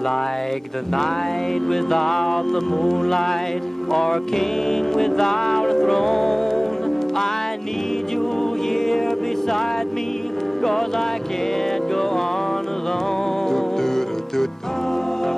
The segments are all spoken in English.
Like the night without the moonlight, or king without a throne. I need you here beside me, cause I can't go on alone. The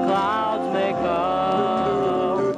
clouds may come,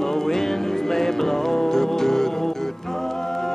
the winds may blow,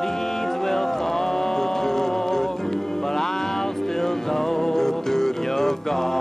leaves will fall, but I'll still know you're gone.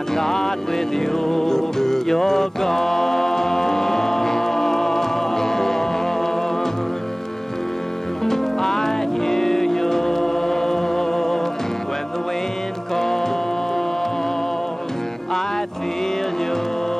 I'm not with you. You're gone. I hear you when the wind calls. I feel you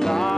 cause I'm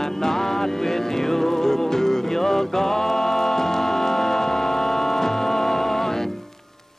I'm not with you. You're gone.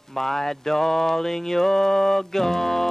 My darling, you're gone.